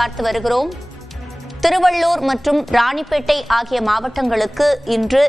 பார்த்து வருகிறோம். திருவள்ளூர் மற்றும் ராணிப்பேட்டை ஆகிய மாவட்டங்களுக்கு இன்று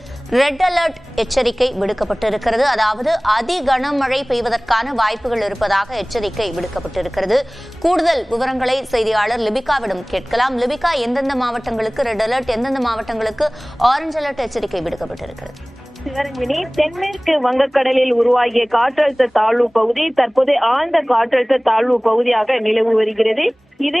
ரெட் அலர்ட் எச்சரிக்கை விடுக்கப்பட்டிருக்கிறது. அதாவது அதி கனமழை பெய்வதற்கான வாய்ப்புகள் இருப்பதாக எச்சரிக்கை விடுக்கப்பட்டிருக்கிறது. கூடுதல் விவரங்களை செய்தியாளர் லிபிகாவிடம் கேட்கலாம். லிபிகா எந்தெந்த மாவட்டங்களுக்கு ரெட் அலர்ட் எந்தெந்த மாவட்டங்களுக்கு ஆரஞ்சு அலர்ட் எச்சரிக்கை விடுக்கப்பட்டிருக்கிறது? சிவரஞ்சினி தென்மேற்கு வங்கக்கடலில் உருவாகிய காற்றழுத்த தாழ்வு பகுதி தற்போது ஆழ்ந்த காற்றழுத்த தாழ்வு பகுதியாக நிலவு வருகிறது. இது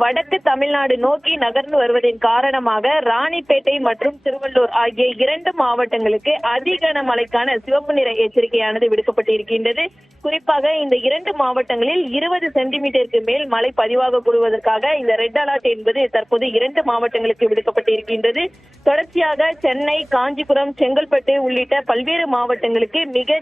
வடக்கு தமிழ்நாடு நோக்கி நகர்ந்து வருவதன் காரணமாக ராணிப்பேட்டை மற்றும் திருவள்ளூர் ஆகிய இரண்டு மாவட்டங்களுக்கு அதிகன மழைக்கான சிவப்பு நிற எச்சரிக்கையானது விடுக்கப்பட்டிருக்கின்றது. குறிப்பாக இந்த இரண்டு மாவட்டங்களில் இருபது சென்டிமீட்டருக்கு மேல் மழை பதிவாக கூடுவதற்காக இந்த ரெட் அலர்ட் என்பது தற்போது இரண்டு மாவட்டங்களுக்கு விடுக்கப்பட்டிருக்கின்றது. தொடர்ச்சியாக சென்னை காஞ்சிபுரம் செங்கல்பட்டு உள்ளிட்ட பல்வேறு மாவட்டங்களுக்கு மிக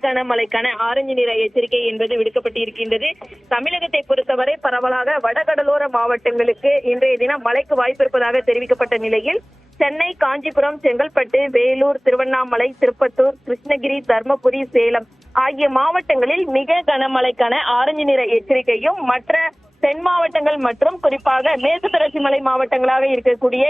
கனமழைக்கான ஆரஞ்சு நிற எச்சரிக்கை என்பது விடுக்கப்பட்டிருக்கின்றது. தமிழகத்தை பொறுத்தவரை பரவலாக வடகடலோர மாவட்டங்களுக்கு இன்றைய தினம் மழைக்கு வாய்ப்பிருப்பதாக தெரிவிக்கப்பட்ட நிலையில் சென்னை காஞ்சிபுரம் செங்கல்பட்டு வேலூர் திருவண்ணாமலை திருப்பத்தூர் கிருஷ்ணகிரி தர்மபுரி சேலம் ஆகிய மாவட்டங்களில் மிக கனமழைக்கான ஆரஞ்சு நிற எச்சரிக்கையும் மற்ற தென் மாவட்டங்கள் மற்றும் குறிப்பாக மேற்கு தொடர்ச்சி மலை மாவட்டங்களாக இருக்கக்கூடிய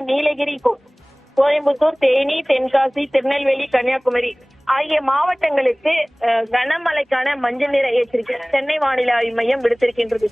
நீலகிரி கோயம்புத்தூர் தேனி தென்காசி திருநெல்வேலி கன்னியாகுமரி ஆகிய மாவட்டங்களுக்கு அஹ், கனமழைக்கான மஞ்சள் நிற எச்சரிக்கை சென்னை வானிலை ஆய்வு மையம் விடுத்திருக்கின்றது.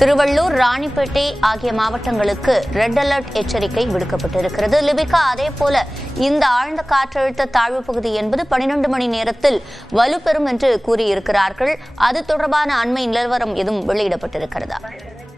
திருவள்ளூர் ராணிப்பேட்டை ஆகிய மாவட்டங்களுக்கு ரெட் அலர்ட் எச்சரிக்கை விடுக்கப்பட்டிருக்கிறது. லிபிகா அதே போல இந்த ஆழ்ந்த காற்றழுத்த தாழ்வு பகுதி என்பது பனிரெண்டு மணி நேரத்தில் வலுப்பெறும் என்று கூறியிருக்கிறார்கள். அது தொடர்பான அண்மை நிலவரம் எதுவும் வெளியிடப்பட்டிருக்கிறதா?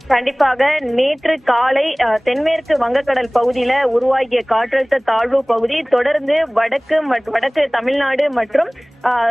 கண்டிப்பாக நேற்று காலை தென்மேற்கு வங்கக்கடல் பகுதியில உருவாகிய காற்றழுத்த தாழ்வு பகுதி தொடர்ந்து வடக்கு வடக்கு தமிழ்நாடு மற்றும்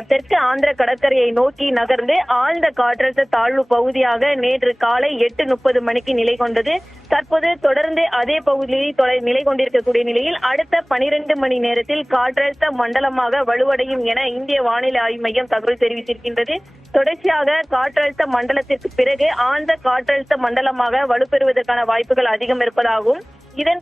தெற்கு ஆந்திர கடற்கரையை நோக்கி நகர்ந்து ஆழ்ந்த காற்றழுத்த தாழ்வு பகுதியாக நேற்று காலை எட்டு முப்பது மணிக்கு நிலை கொண்டது. தற்போது தொடர்ந்து அதே பகுதியில் தொலை- நிலை கொண்டிருக்கக்கூடிய நிலையில் அடுத்த பனிரெண்டு மணி நேரத்தில் காற்றழுத்த மண்டலமாக வலுவடையும் என இந்திய வானிலை ஆய்வு மையம் தகவல் தெரிவித்திருக்கின்றது. தொடர்ச்சியாக காற்றழுத்த மண்டலத்திற்கு பிறகு ஆழ்ந்த காற்றழுத்த மண்டலமாக வலுப்பெறுவதற்கான வாய்ப்புகள் அதிகம் இருப்பதாகவும் இதன்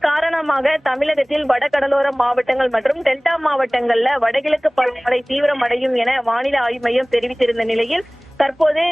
காரணமாக தமிழகத்தில் வடகடலோர மாவட்டங்கள் மற்றும் டெல்டா மாவட்டங்கள்ல வடகிழக்கு பருவமழை தீவிரமடையும் என வானிலை ஆய்வு மையம் தெரிவித்திருந்த நிலையில் தற்போது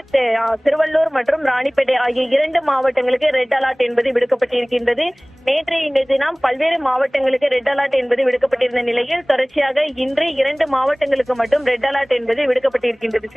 திருவள்ளூர் மற்றும் ராணிப்பேட்டை ஆகிய இரண்டு மாவட்டங்களுக்கு ரெட் அலர்ட் என்பது விடுக்கப்பட்டிருக்கின்றது. நேற்றைய இன்றைய தினம் பல்வேறு மாவட்டங்களுக்கு ரெட் அலர்ட் என்பது விடுக்கப்பட்டிருந்த நிலையில் தொடர்ச்சியாக இன்று இரண்டு மாவட்டங்களுக்கு மட்டும் ரெட் அலர்ட் என்பது விடுக்கப்பட்டிருக்கின்றது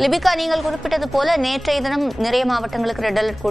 லிபிகா நீங்கள் குறிப்பிட்டது போல நேற்றைய தினம் நிறைய மாவட்டங்களுக்கு ரெட் அலர்ட்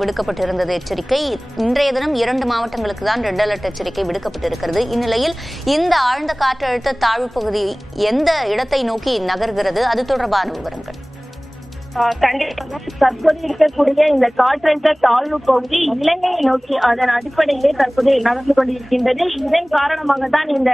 விடுக்கப்பட்டிருந்தது எச்சரிக்கை. இன்றைய தினம் இரண்டு மாவட்டங்களுக்கு தான் ரெட் அலர்ட் எச்சரிக்கை விடுக்கப்பட்டிருக்கிறது. இந்நிலையில் இந்த ஆழ்ந்த காற்றழுத்த தாழ்வு பகுதி எந்த இடத்தை நோக்கி நகர்கிறது? அது தொடர்பான விவரங்கள். கண்டிப்பாக தற்போது இருக்கக்கூடிய இந்த காற்றழுத்த தாழ்வு பகுதி இலங்கையை நோக்கி அதன் அடிப்படையிலே தற்போது நடந்து கொண்டிருக்கின்றது. இதன் காரணமாக தான் இந்த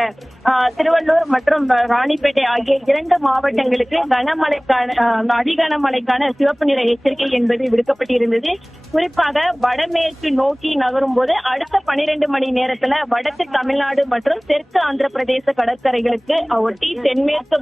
திருவள்ளூர் மற்றும் ராணிப்பேட்டை ஆகிய இரண்டு மாவட்டங்களுக்கு கனமழைக்கான அதிகனமழைக்கான சிவப்பு நிற எச்சரிக்கை என்பது விடுக்கப்பட்டிருந்தது. குறிப்பாக வடமேற்கு நோக்கி நகரும் போது அடுத்த பனிரெண்டு மணி நேரத்துல வடக்கு தமிழ்நாடு மற்றும் தெற்கு ஆந்திர பிரதேச கடற்கரைகளுக்கு ஒட்டி தென்மேற்கு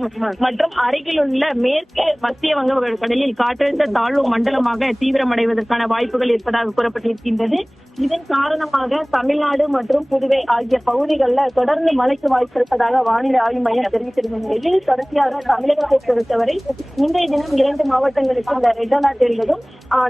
மற்றும் அருகில் உள்ள மேற்கு மத்திய வங்க கடலில் காற்றழுத்த தாழ்வு மண்டலமாக தீவிரமடைவதற்கான வாய்ப்புகள் இருப்பதாக கூறப்பட்டிருக்கின்றது. இதன் காரணமாக தமிழ்நாடு மற்றும் புதுவை ஆகிய பகுதிகளில் தொடர்ந்து மழைக்கு வாய்ப்பு இருப்பதாக வானிலை ஆய்வு மையம் தெரிவித்திருந்த நிலையில் தொடர்ச்சியாக தமிழகத்தை பொறுத்தவரை இன்றைய தினம் இரண்டு மாவட்டங்களுக்கு இந்த ரெட் அலர்ட் என்பதும்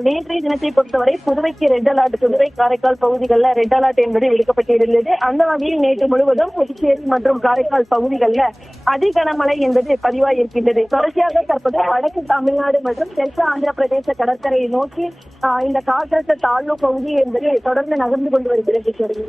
நேற்றைய தினத்தை பொறுத்தவரை புதுவைக்கு ரெட் அலர்ட் புதுவை காரைக்கால் பகுதிகளில் ரெட் அலர்ட் என்பது விடுக்கப்பட்டிருந்தது. அந்த வகையில் நேற்று முழுவதும் புதுச்சேரி மற்றும் காரைக்கால் பகுதிகளில் அதி கனமழை என்பது பதிவாகியிருக்கின்றது தொடர்ச்சியாக தற்போது வடக்கு தமிழ்நாடு மற்றும் தெற்கு ஆந்திர பிரதேச கடற்கரையை நோக்கி ஆஹ், இந்த காற்றழுத்த தாழ்வு பகுதி என்பது தொடர்ந்து நகர்ந்து கொண்டு வருகிறது.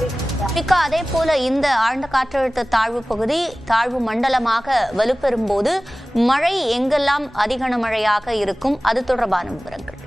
சொல்லுங்க அதே போல இந்த ஆழ்ந்த காற்றழுத்த தாழ்வு பகுதி தாழ்வு மண்டலமாக வலுப்பெறும் போது மழை எங்கெல்லாம் அதிகன மழையாக இருக்கும்? அது தொடர்பான விவரங்கள்.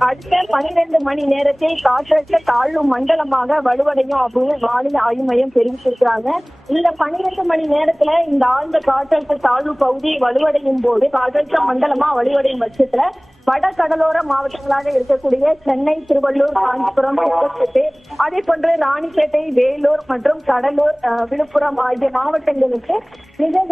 அடுத்த பன்னிரண்டு மணி நேரத்தில் காற்றழுத்த தாழ்வு மண்டலமாக வலுவடையும் அப்படின்னு வானிலை ஆய்வு மையம் தெரிவிச்சிருக்கிறாங்க இந்த பன்னிரண்டு மணி நேரத்துல இந்த ஆழ்ந்த காற்றழுத்த தாழ்வு பகுதி வலுவடையும் போது காற்றழுத்த மண்டலமா வலுவடையும் பட்சத்துல வட கடலோர மாவட்டங்களாக இருக்கக்கூடிய சென்னை திருவள்ளூர் காஞ்சிபுரம் செங்கல்பட்டு அதே போன்று ராணிப்பேட்டை வேலூர் மற்றும் கடலூர் விழுப்புரம் ஆகிய மாவட்டங்களுக்கு மிக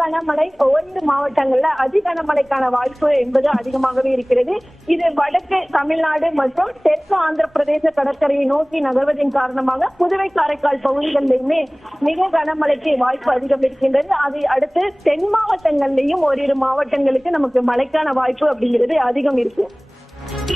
கனமழை ஓரிரு மாவட்டங்கள்ல அதி கனமழைக்கான வாய்ப்பு என்பது அதிகமாகவே இருக்கிறது. இது வடக்கு தமிழ்நாடு மற்றும் தெற்கு ஆந்திர பிரதேச கடற்கரையை நோக்கி நகர்வதன் காரணமாக புதுவை காரைக்கால் பகுதிகளிலுமே மிக கனமழைக்கு வாய்ப்பு அதிகம் இருக்கின்றது. அதை அடுத்து தென் மாவட்டங்கள்லயும் ஓரிரு மாவட்டங்களுக்கு நமக்கு மழைக்கான வாய்ப்பு அப்படிங்கிறது அதிகம் இருக்கு.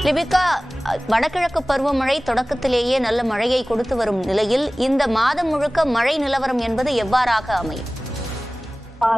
லிபிகா அஹ், வடகிழக்கு பருவமழை தொடக்கத்திலேயே நல்ல மழையை கொடுத்து வரும் நிலையில் இந்த மாதம் முழுக்க மழை நிலவரம் என்பது எவ்வாறாக அமையும்?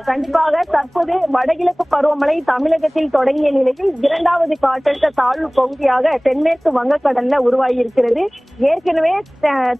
கண்டிப்பாக தற்போது வடகிழக்கு பருவமழை தமிழகத்தில் தொடங்கிய நிலையில் இரண்டாவது காற்றழுத்த தாழ்வு பகுதியாக தென்மேற்கு வங்கக்கடல்ல உருவாகி இருக்கிறது ஏற்கனவே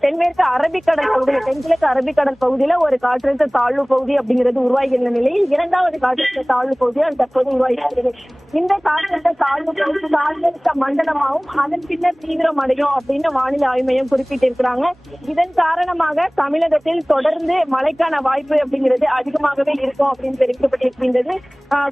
தென்மேற்கு அரபிக்கடல் பகுதியில் தென்கிழக்கு அரபிக்கடல் பகுதியில ஒரு காற்றழுத்த தாழ்வு பகுதி அப்படிங்கிறது உருவாகி இருந்த நிலையில் இரண்டாவது காற்றழுத்த தாழ்வு பகுதியாக தற்போது உருவாகியிருக்கிறது. இந்த காற்றழுத்த தாழ்வு பகுதி காற்றழுத்த மண்டலமாகவும் அதன் பின்னர் தீவிரம் அடையும் அப்படின்னு வானிலை ஆய்வு மையம் குறிப்பிட்டிருக்கிறாங்க. இதன் காரணமாக தமிழகத்தில் தொடர்ந்து மழைக்கான வாய்ப்பு அப்படிங்கிறது அதிகமாகவே இருக்கும் அப்படின்னு தெரிவிக்கப்பட்டிருக்கின்றது.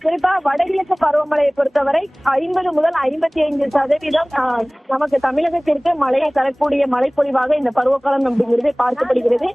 குறிப்பா வடகிழக்கு பருவமழையை பொறுத்தவரை ஐம்பது முதல் ஐம்பத்தி ஐந்து சதவீதம் நமக்கு தமிழகத்திற்கு மழையை தரக்கூடிய மழைப்பொழிவாக இந்த பருவகாலம் அப்படிங்கிறது பார்க்கப்படுகிறது.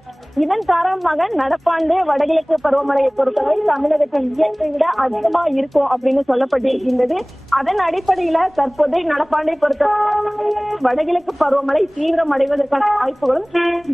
இதன் காரணமாக நடப்பாண்டு வடகிழக்கு பருவமழையை பொறுத்தவரை தமிழகத்தில் இயற்கை விட அதிகமா இருக்கும் அப்படின்னு சொல்லப்பட்டிருக்கின்றது. அதன் அடிப்படையில தற்போது நடப்பாண்டை பொறுத்தவரை வடகிழக்கு பருவமழை தீவிரம் அடைவதற்கான வாய்ப்புகளும்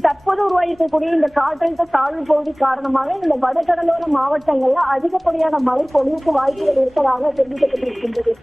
தற்போது உருவாகியிருக்கக்கூடிய இந்த காற்றழுத்த தாழ்வு பகுதி காரணமாக இந்த வடகடலோர மாவட்ட மாவட்டங்கள்ல அதிகப்படியான மழை பொழிவுக்கு வாய்ப்புகள் இருப்பதாக தெரிவிக்கப்பட்டிருக்கின்றது.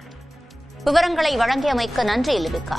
விவரங்களை வழங்கியமைக்கு நன்றி லிபிகா.